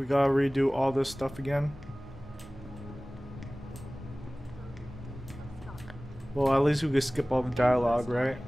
We gotta redo all this stuff again. Well, at least we can skip all the dialogue, right?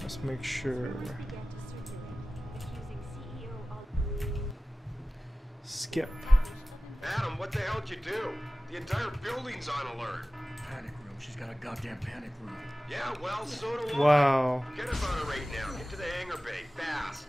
Let's make sure. Skip. Adam, what the hell did you do? The entire building's on alert. Panic room. She's got a goddamn panic room. Yeah, well, so do I. Wow. Get us on it right now. Get to the hangar bay, fast.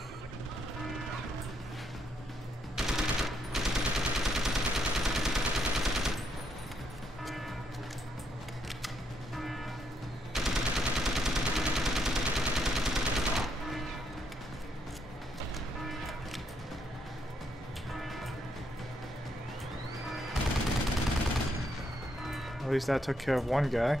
Least that took care of one guy.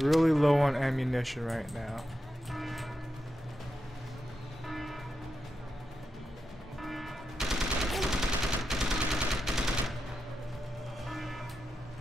Really low on ammunition right now.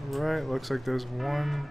Right, looks like there's one.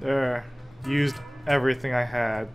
There. Used everything I had.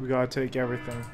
We gotta take everything.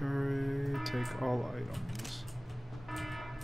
Secretary, take all items.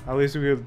At least we could.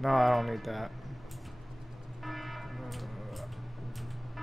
No, I don't need that. Uh,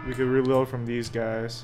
we could reload from these guys.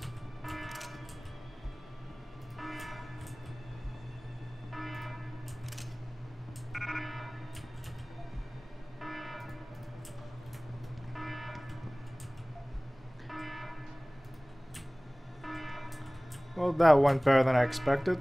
Well, that went better than I expected.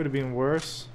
Could have been worse.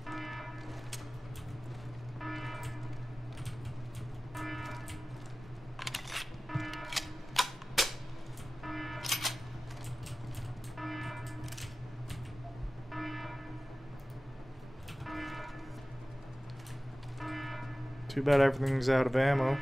Too bad everything's out of ammo.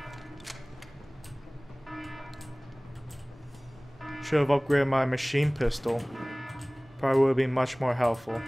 Should have upgraded my machine pistol. Probably would have been much more helpful.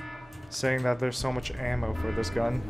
Saying that there's so much ammo for this gun.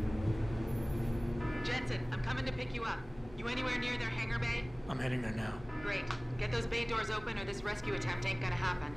Jensen, I'm coming to pick you up. You anywhere near their hangar bay? I'm heading there now. Great. Get those bay doors open or this rescue attempt ain't gonna happen.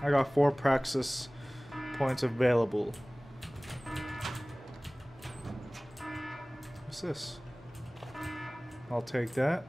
I got four praxis points available. What's this? I'll take that.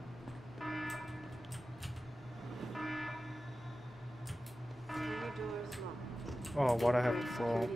Oh, what I have to fall?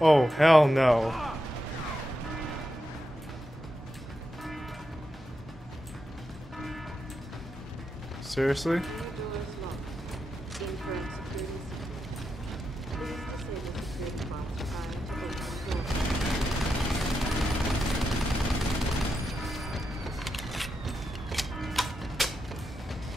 Oh, hell no. Seriously?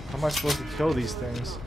How am I supposed to kill these things?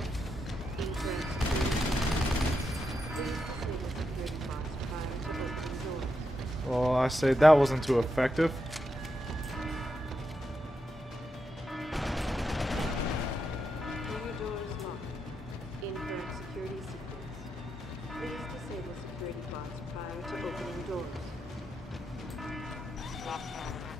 Well, I say that wasn't too effective.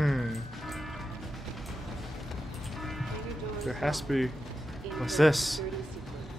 Hmm. There has to be. What's this? security sequence.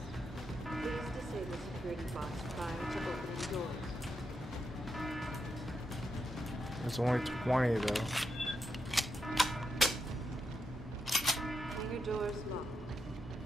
Please disable security bots prior to opening doors. There's only 20 though. Hangar doors locked.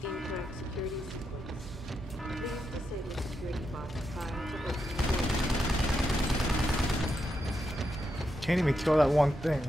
Incorrect security sequence. Please disable security bots prior to opening doors. Can't even kill that one thing.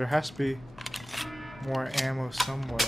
There has to be more ammo somewhere.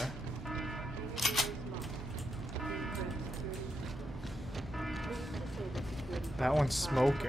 That one's locked.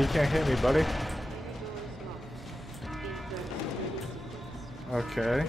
You can't hit me, buddy. Okay.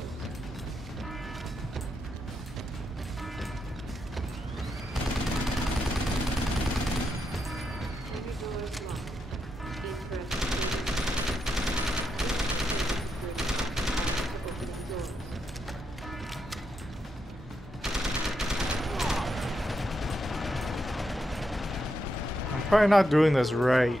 Probably not doing this right.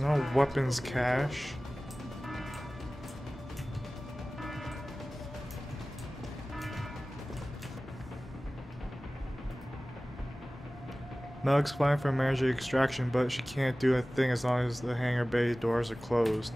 No weapons cache. Mel's applying for emergency extraction, but she can't do a thing as long as the hangar bay doors are closed.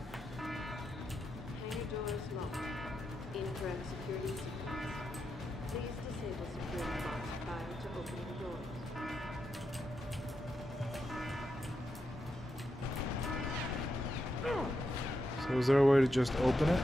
Is there a way to just open it?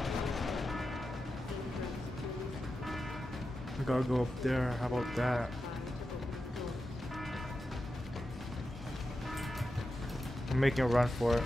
I gotta go up there. How about that? I'm making a run for it.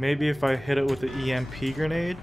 Maybe if I hit it with the EMP grenade.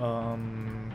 Um.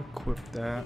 Equip that.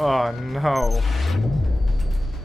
Oh no.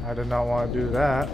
I did not want to do that.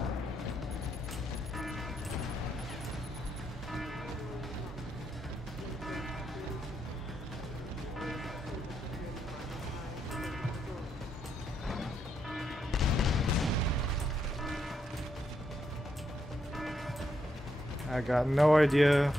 I got no idea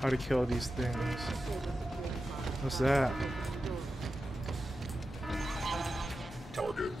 how to kill these things. What's that? Target.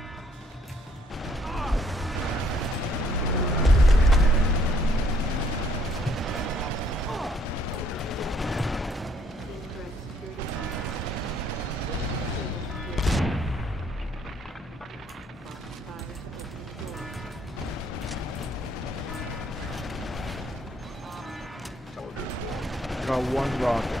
Got one rocket.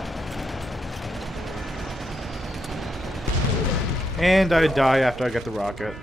And I die after I get the rocket.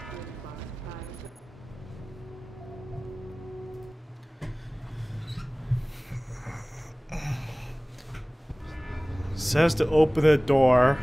Says to open the door,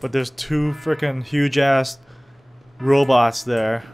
but there's two freaking huge ass robots there.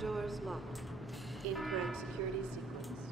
Doors locked. Incorrect security sequence.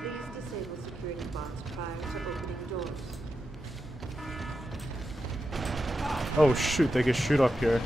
Please disable security bots prior to opening doors. Oh shoot, they can shoot up here.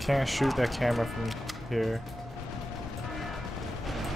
Can't shoot that camera from here.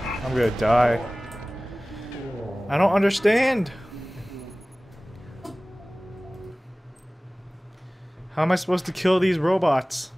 I'm gonna die. I don't understand. How am I supposed to kill these robots?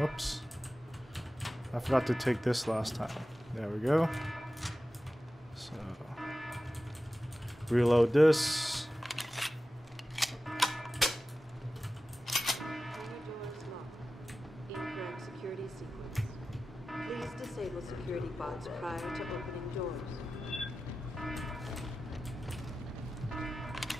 Oops. I forgot to take this last time. There we go. So, reload this.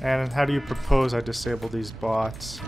And how do you propose I disable these bots?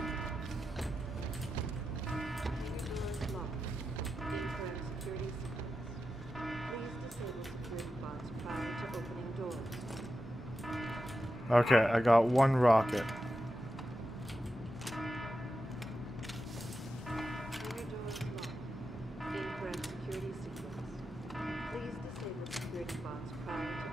Okay, I got one rocket.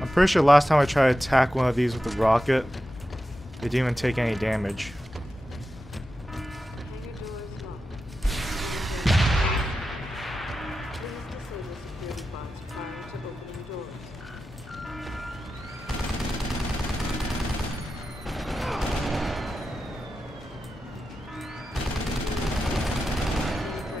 I'm pretty sure last time I tried to attack one of these with a rocket, it didn't even take any damage.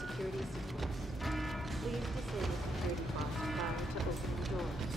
Security sequence. Please disable security bots prior to opening doors.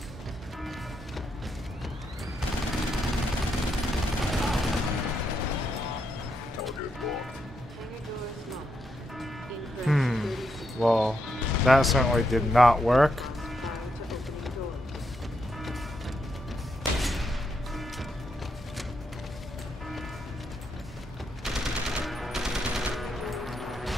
Hangar doors locked. Incorrect Hmm. security. Well, that certainly did not work. Bots prior to opening doors.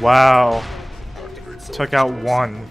Wow. Took out one.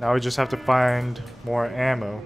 Now we just have to find more ammo.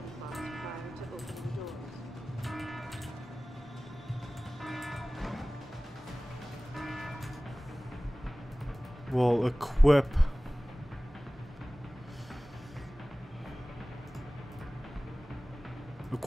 We'll equip.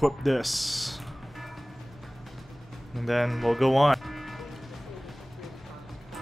Equip this. And then we'll go on.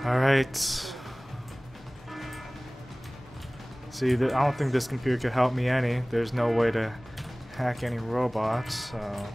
Alright. See, I don't think this computer could help me any. There's no way to hack any robots, so...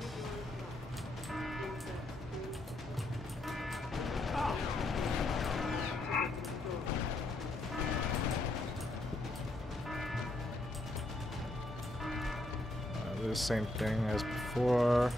the same thing as before.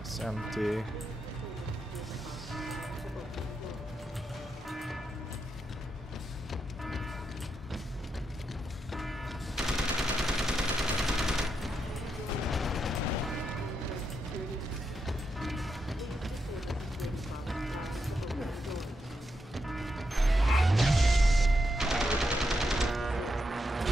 It's empty.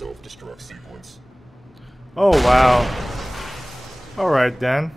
Self-destruct sequence. Oh wow. Alright then.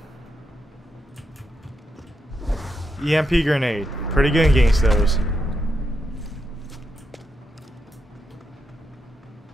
EMP grenade. Pretty good against those.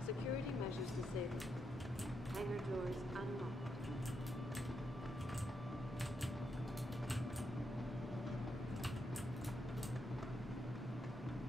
Security measures disabled. Hangar doors unlocked.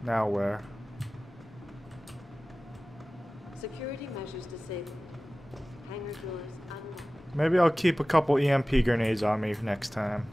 Now where? Security measures disabled. Hangar doors unlocked. Maybe I'll keep a couple EMP grenades on me next time.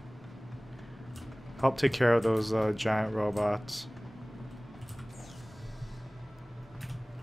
Help take care of those uh, giant robots.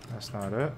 That's not it.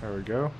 There we go.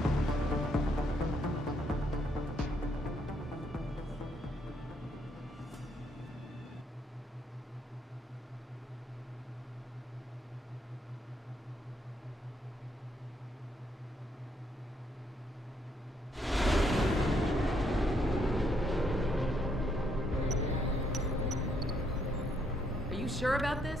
Sure about this?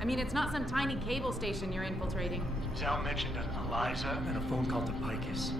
I mean, it's not some tiny cable station you're infiltrating. Sal mentioned an Eliza and a phone call to Picus.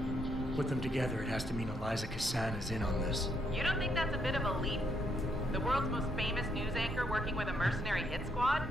Put them together, it has to mean Eliza Cassan is in on this. You don't think that's a bit of a leap? The world's most famous news anchor working with a mercenary hit squad?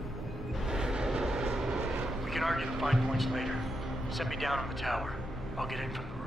We can argue the fine points later. Set me down on the tower. I'll get in from the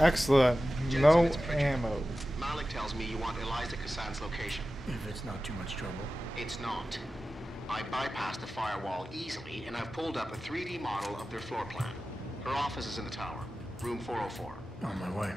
Excellent. Jensen, No ammo. Malik tells me you want Eliza Cassan's location. If it's not too much trouble. It's not. I bypassed the firewall easily, and I've pulled up a 3D model of their floor plan. Her office is in the tower, room 404. On my way.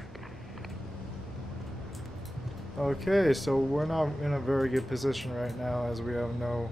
Okay, so we're not in a very good position right now as we have no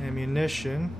ammunition.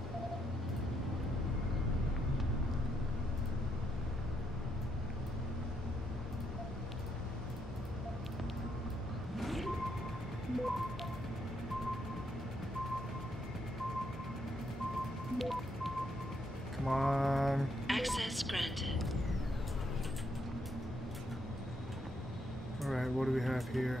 Here?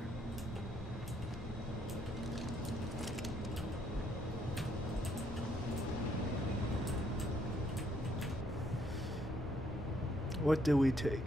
What do we take?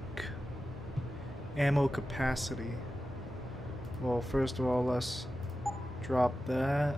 Ammo capacity. Well, first of all, let's drop that.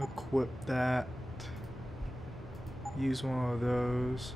Equip that. Use one of those.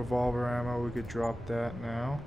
revolver ammo. We could drop that now.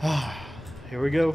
Here we go.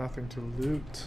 Nothing to loot.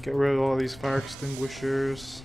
Get rid of all these fire extinguishers.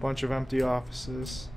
Bunch of empty offices.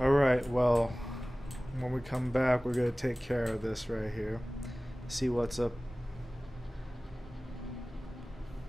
Alright, well, when we come back, we're going to take care of this right here. See what's up.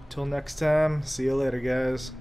Till next time, see you later, guys.